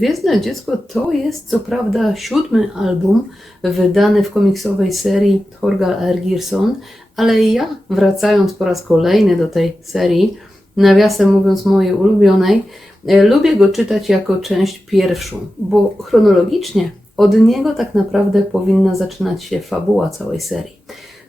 Gwiezdne Dziecko to jest co prawda siódmy album wydany w komiksowej serii Thorgal Ergirson, ale ja wracając po raz kolejny do tej serii, nawiasem mówiąc mojej ulubionej, e, lubię go czytać jako część pierwszą, bo chronologicznie od niego tak naprawdę powinna zaczynać się fabuła całej serii.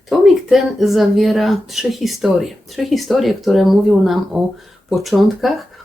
Tomik ten zawiera trzy historie. Trzy historie, które mówią nam o początkach,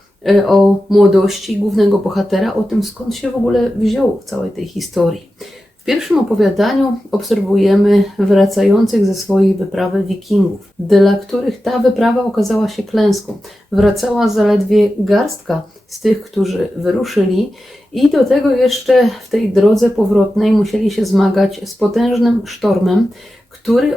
o młodości głównego bohatera, o tym skąd się w ogóle wziął w całej tej historii. W pierwszym opowiadaniu obserwujemy wracających ze swojej wyprawy wikingów, dla których ta wyprawa okazała się klęską. Wracała zaledwie garstka z tych, którzy wyruszyli i do tego jeszcze w tej drodze powrotnej musieli się zmagać z potężnym sztormem, który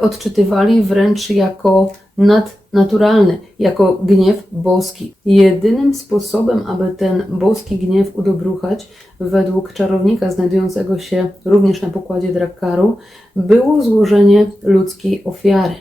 odczytywali wręcz jako nadnaturalny, jako gniew boski. Jedynym sposobem, aby ten boski gniew udobruchać, według czarownika znajdującego się również na pokładzie Drakkaru, było złożenie ludzkiej ofiary.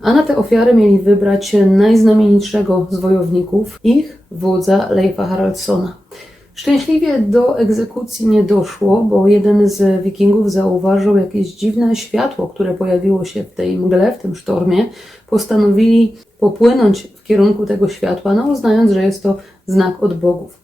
A na te ofiary mieli wybrać najznamienitszego z wojowników, ich wodza Leifa Haraldsona. Szczęśliwie do egzekucji nie doszło, bo jeden z wikingów zauważył jakieś dziwne światło, które pojawiło się w tej mgle, w tym sztormie. Postanowili popłynąć w kierunku tego światła, no uznając, że jest to znak od bogów.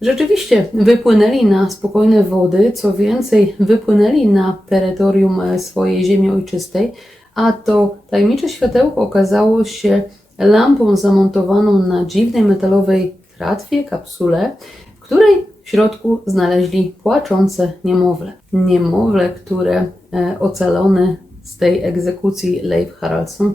Rzeczywiście wypłynęli na spokojne wody, co więcej, wypłynęli na terytorium swojej ziemi ojczystej, a to tajemnicze światełko okazało się lampą zamontowaną na dziwnej metalowej tratwie, kapsule, której w środku znaleźli płaczące niemowlę. Niemowlę, które e, ocalony z tej egzekucji Leif Haraldsson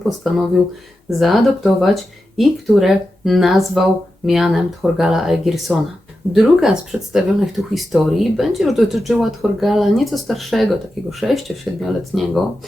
postanowił zaadoptować i które nazwał mianem Thorgala Aegirsona. Druga z przedstawionych tu historii będzie już dotyczyła Thorgala nieco starszego, takiego 6-7-letniego,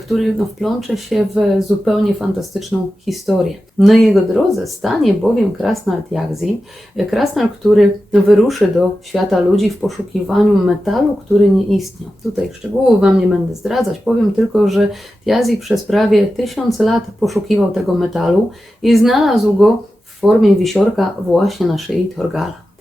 który no, wplącze się w zupełnie fantastyczną historię. Na jego drodze stanie bowiem Krasnal Jagzi, Krasnal, który wyruszy do świata ludzi w poszukiwaniu metalu, który nie istniał. Tutaj szczegółów Wam nie będę zdradzać, powiem tylko, że Tiazi przez prawie tysiąc lat poszukiwał tego metalu i znalazł go w formie wisiorka właśnie na szyi Thorgala.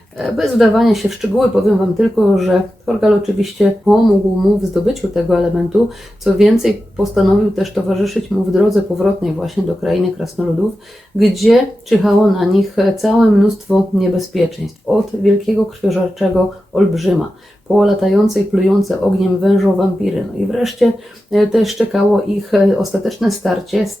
E, bez wdawania się w szczegóły powiem Wam tylko, że Thorgal oczywiście pomógł mu w zdobyciu tego elementu, co więcej postanowił też towarzyszyć mu w drodze powrotnej właśnie do krainy krasnoludów, gdzie czyhało na nich całe mnóstwo niebezpieczeństw, od wielkiego krwiożerczego olbrzyma, po latającej, plujące ogniem wężo wampiry. No i wreszcie e, też czekało ich e, ostateczne starcie z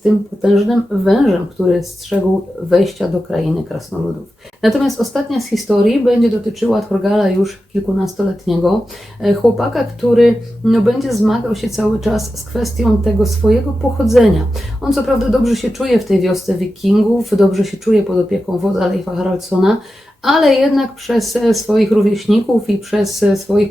tym potężnym wężem, który strzegł wejścia do krainy krasnoludów. Natomiast ostatnia z historii będzie dotyczyła Thorgala już kilkunastoletniego, e, chłopaka, który no, będzie zmagał się cały czas z kwestią tego swojego pochodzenia. On co prawda dobrze się czuje w tej wiosce wikingów, dobrze się czuje pod opieką wodza Leifa Haraldsona, ale jednak przez e, swoich rówieśników i przez e, swoich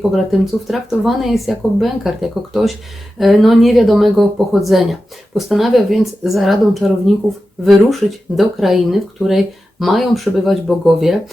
pobratymców traktowany jest jako bękart, jako ktoś e, no, niewiadomego pochodzenia. Postanawia więc za radą czarowników wyruszyć do krainy, w której mają przebywać bogowie,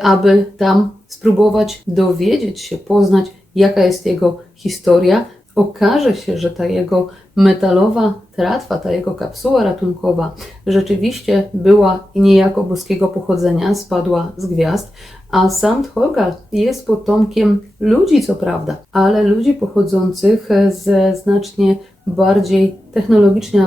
aby tam spróbować dowiedzieć się, poznać, jaka jest jego historia, okaże się, że ta jego metalowa tratwa, ta jego kapsuła ratunkowa rzeczywiście była niejako boskiego pochodzenia, spadła z gwiazd, a sam Thorgal jest potomkiem ludzi, co prawda, ale ludzi pochodzących ze znacznie bardziej technologicznie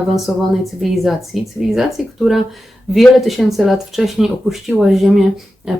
awansowanej cywilizacji, cywilizacji, która wiele tysięcy lat wcześniej opuściła Ziemię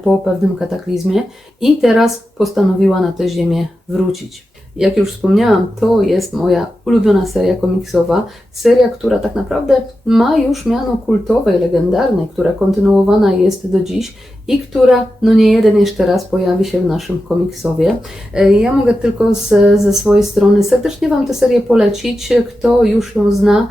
po pewnym kataklizmie i teraz postanowiła na tę Ziemię wrócić. Jak już wspomniałam, to jest moja ulubiona seria komiksowa. Seria, która tak naprawdę ma już miano kultowej, legendarnej, która kontynuowana jest do dziś i która, no nie jeden jeszcze raz pojawi się w naszym komiksowie. E, ja mogę tylko z, ze swojej strony serdecznie Wam tę serię polecić. Kto już ją zna,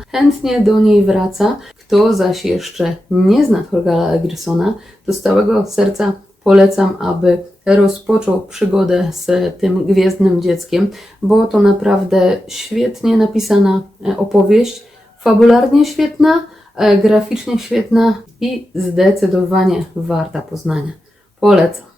chętnie do niej wraca. Kto zaś jeszcze nie zna Thorgala Eggersona, to z całego serca polecam, aby rozpoczął przygodę z tym gwiezdnym dzieckiem, bo to naprawdę świetnie napisana e, opowieść, fabularnie świetna, e, graficznie świetna i zdecydowanie warta poznania. Polecam.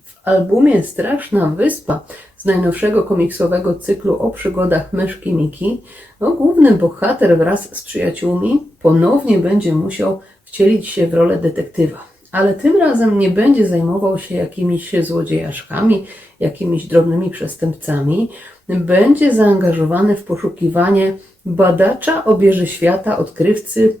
Albumie Straszna Wyspa z najnowszego komiksowego cyklu o przygodach myszki Miki, no, główny bohater wraz z przyjaciółmi ponownie będzie musiał wcielić się w rolę detektywa. Ale tym razem nie będzie zajmował się jakimiś złodziejaszkami, jakimiś drobnymi przestępcami. Będzie zaangażowany w poszukiwanie badacza obieży świata, odkrywcy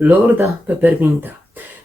Lorda Pepperminta.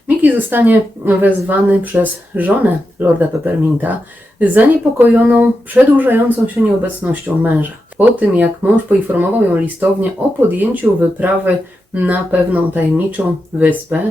Miki zostanie wezwany przez żonę Lorda Pepperminta, zaniepokojoną przedłużającą się nieobecnością męża. Po tym, jak mąż poinformował ją listownie o podjęciu wyprawy na pewną tajemniczą wyspę,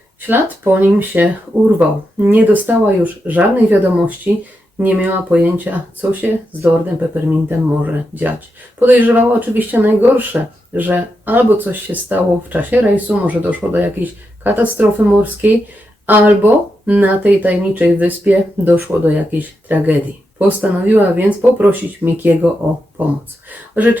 ślad po nim się urwał. Nie dostała już żadnej wiadomości, nie miała pojęcia, co się z Lordem Peppermintem może dziać. Podejrzewała oczywiście najgorsze, że albo coś się stało w czasie rejsu, może doszło do jakiejś katastrofy morskiej, albo na tej tajemniczej wyspie doszło do jakiejś tragedii. Postanowiła więc poprosić Mikiego o pomoc. Rzecz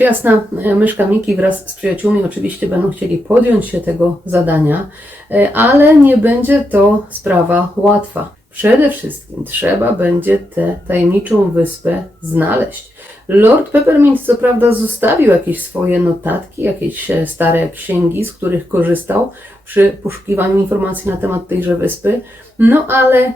jasna, e, myszka Miki wraz z przyjaciółmi oczywiście będą chcieli podjąć się tego zadania, e, ale nie będzie to sprawa łatwa. Przede wszystkim trzeba będzie tę tajemniczą wyspę znaleźć. Lord Peppermint co prawda zostawił jakieś swoje notatki, jakieś e, stare księgi, z których korzystał przy poszukiwaniu informacji na temat tejże wyspy, no ale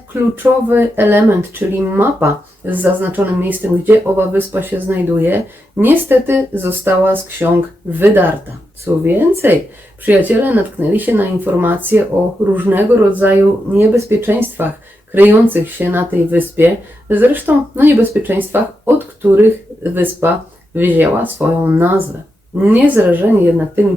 kluczowy element, czyli mapa z zaznaczonym miejscem, gdzie owa wyspa się znajduje, niestety została z ksiąg wydarta. Co więcej, przyjaciele natknęli się na informacje o różnego rodzaju niebezpieczeństwach, kryjących się na tej wyspie, zresztą no niebezpieczeństwach, od których wyspa wzięła swoją nazwę. Niezrażeni jednak tymi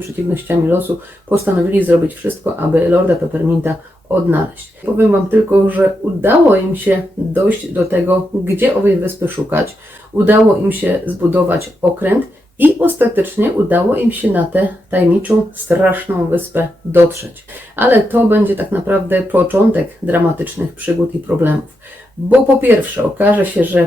przeciwnościami losu postanowili zrobić wszystko, aby Lorda Pepperminta odnaleźć. Powiem Wam tylko, że udało im się dojść do tego, gdzie owej wyspy szukać. Udało im się zbudować okręt i ostatecznie udało im się na tę tajemniczą, straszną wyspę dotrzeć. Ale to będzie tak naprawdę początek dramatycznych przygód i problemów. Bo po pierwsze okaże się, że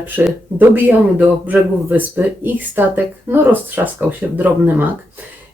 przy dobijaniu do brzegów wyspy ich statek no, roztrzaskał się w drobny mak.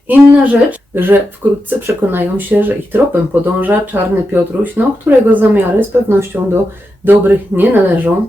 Inna rzecz, że wkrótce przekonają się, że ich tropem podąża czarny Piotruś, no, którego zamiary z pewnością do dobrych nie należą.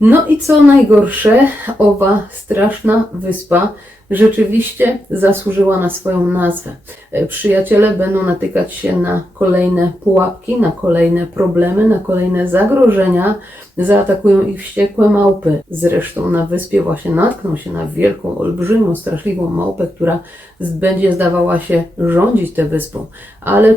No i co najgorsze, owa straszna wyspa rzeczywiście zasłużyła na swoją nazwę. E, Przyjaciele będą natykać się na kolejne pułapki, na kolejne problemy, na kolejne zagrożenia. Zaatakują ich wściekłe małpy. Zresztą na wyspie właśnie natkną się na wielką, olbrzymią, straszliwą małpę, która będzie zdawała się rządzić tę wyspą. Ale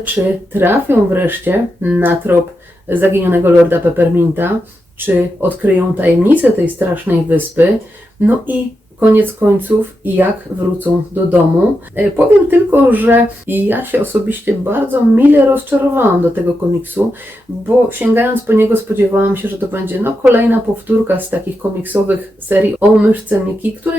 czy trafią wreszcie na trop zaginionego Lorda Pepperminta? Czy odkryją tajemnicę tej strasznej wyspy? No i koniec końców i jak wrócą do domu. E, Powiem tylko, że ja się osobiście bardzo mile rozczarowałam do tego komiksu, bo sięgając po niego spodziewałam się, że to będzie no, kolejna powtórka z takich komiksowych serii o myszce Miki, które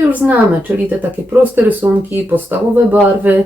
już znamy, czyli te takie proste rysunki, podstawowe barwy,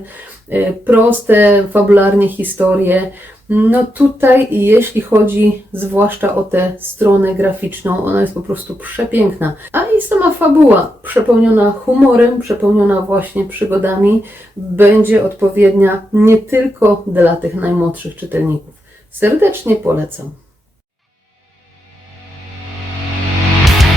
e, proste fabularnie historie. No tutaj, jeśli chodzi zwłaszcza o tę stronę graficzną, ona jest po prostu przepiękna. A i sama fabuła, przepełniona humorem, przepełniona właśnie przygodami, będzie odpowiednia nie tylko dla tych najmłodszych czytelników. Serdecznie polecam.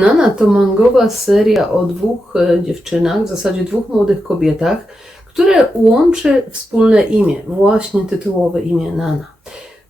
Nana to mangowa seria o dwóch e, dziewczynach, w zasadzie dwóch młodych kobietach, które łączy wspólne imię, właśnie tytułowe imię Nana.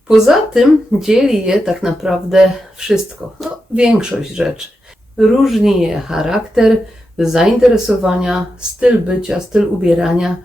Poza tym dzieli je tak naprawdę wszystko, no, większość rzeczy. Różni je charakter, zainteresowania, styl bycia, styl ubierania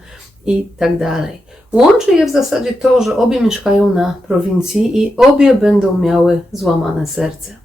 i tak dalej. Łączy je w zasadzie to, że obie mieszkają na prowincji i obie będą miały złamane serce.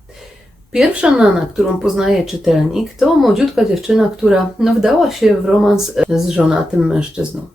Pierwsza Nana, którą poznaje czytelnik, to młodziutka dziewczyna, która no, wdała się w romans z żonatym mężczyzną.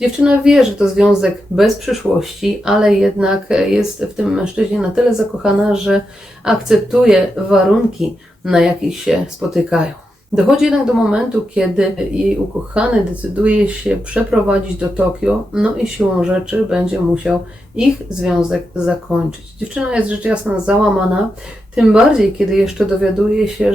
Dziewczyna wie, że to związek bez przyszłości, ale jednak jest w tym mężczyźnie na tyle zakochana, że akceptuje warunki, na jakich się spotykają. Dochodzi jednak do momentu, kiedy jej ukochany decyduje się przeprowadzić do Tokio, no i siłą rzeczy będzie musiał ich związek zakończyć. Dziewczyna jest rzecz jasna załamana, tym bardziej kiedy jeszcze dowiaduje się,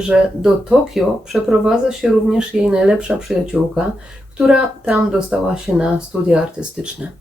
że do Tokio przeprowadza się również jej najlepsza przyjaciółka, która tam dostała się na studia artystyczne.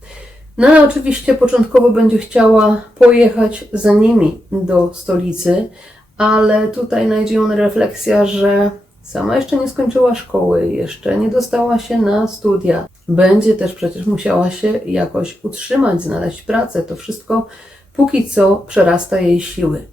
No ale oczywiście początkowo będzie chciała pojechać za nimi do stolicy, ale tutaj najdzie ją refleksja, że sama jeszcze nie skończyła szkoły, jeszcze nie dostała się na studia. Będzie też przecież musiała się jakoś utrzymać, znaleźć pracę. To wszystko póki co przerasta jej siły.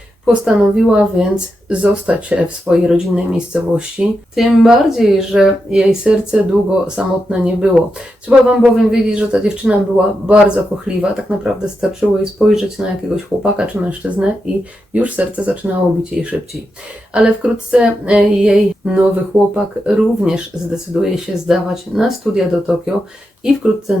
Postanowiła więc zostać w swojej rodzinnej miejscowości, tym bardziej, że jej serce długo samotne nie było. Trzeba Wam bowiem wiedzieć, że ta dziewczyna była bardzo kochliwa, tak naprawdę starczyło jej spojrzeć na jakiegoś chłopaka czy mężczyznę i już serce zaczynało bić jej szybciej. Ale wkrótce e, jej nowy chłopak również zdecyduje się zdawać na studia do Tokio i wkrótce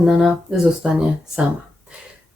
Nana zostanie sama.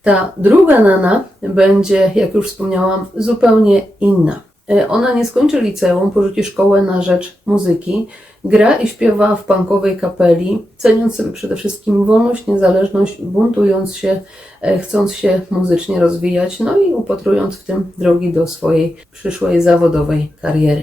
Ta druga Nana będzie, jak już wspomniałam, zupełnie inna. E, Ona nie skończy liceum, porzuci szkołę na rzecz muzyki, gra i śpiewa w punkowej kapeli, ceniąc sobie przede wszystkim wolność, niezależność, buntując się, e, chcąc się muzycznie rozwijać, no i upatrując w tym drogi do swojej przyszłej zawodowej kariery.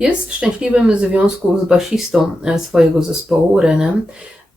Jest w szczęśliwym związku z basistą e, swojego zespołu, Renem,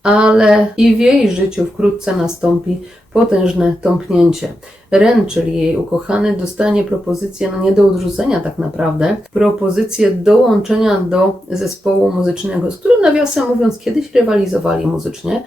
ale i w jej życiu wkrótce nastąpi potężne tąpnięcie. Ren, czyli jej ukochany, dostanie propozycję, no nie do odrzucenia tak naprawdę, propozycję dołączenia do zespołu muzycznego, z którym nawiasem mówiąc kiedyś rywalizowali muzycznie,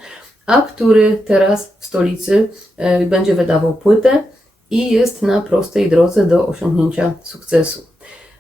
a który teraz w stolicy e, będzie wydawał płytę i jest na prostej drodze do osiągnięcia sukcesu.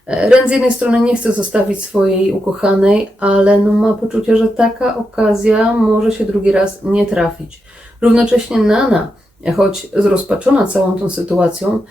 E, Ren z jednej strony nie chce zostawić swojej ukochanej, ale no ma poczucie, że taka okazja może się drugi raz nie trafić. Równocześnie Nana, choć zrozpaczona całą tą sytuacją,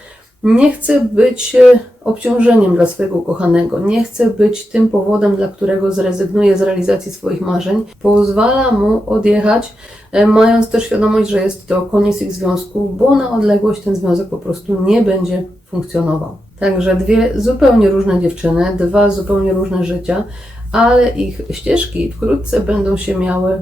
nie chce być e, obciążeniem dla swojego ukochanego, nie chce być tym powodem, dla którego zrezygnuje z realizacji swoich marzeń. Pozwala mu odjechać, e, mając też świadomość, że jest to koniec ich związku, bo na odległość ten związek po prostu nie będzie funkcjonował. Także dwie zupełnie różne dziewczyny, dwa zupełnie różne życia, ale ich ścieżki wkrótce będą się miały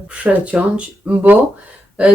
przeciąć, bo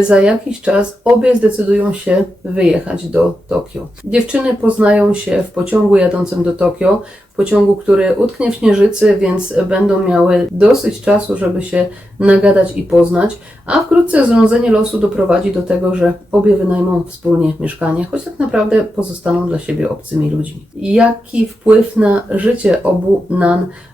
za jakiś czas obie zdecydują się wyjechać do Tokio. Dziewczyny poznają się w pociągu jadącym do Tokio, w pociągu, który utknie w Śnieżycy, więc będą miały dosyć czasu, żeby się nagadać i poznać, a wkrótce zrządzenie losu doprowadzi do tego, że obie wynajmą wspólnie mieszkanie, choć tak naprawdę pozostaną dla siebie obcymi ludźmi. Jaki wpływ na życie obu Nan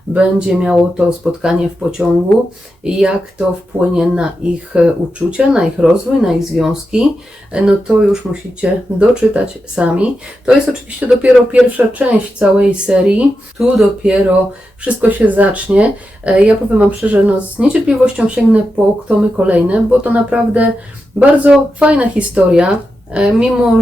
będzie miało to spotkanie w pociągu, jak to wpłynie na ich e, uczucia, na ich rozwój, na ich związki, e, no to już musicie doczytać sami. To jest oczywiście dopiero pierwsza część całej serii. Tu dopiero wszystko się zacznie. E, Ja powiem Wam szczerze, no z niecierpliwością sięgnę po tomy kolejne, bo to naprawdę bardzo fajna historia. E, Mimo,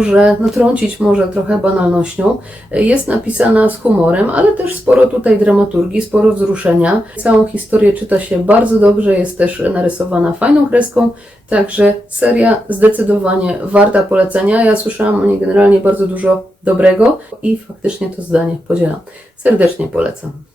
że no, trącić może trochę banalnością, e, jest napisana z humorem, ale też sporo tutaj dramaturgii, sporo wzruszenia. Całą historię czyta się bardzo dobrze, jest też narysowana fajną kreską, także seria zdecydowanie warta polecenia. Ja słyszałam o niej generalnie bardzo dużo dobrego i faktycznie to zdanie podzielam. Serdecznie polecam.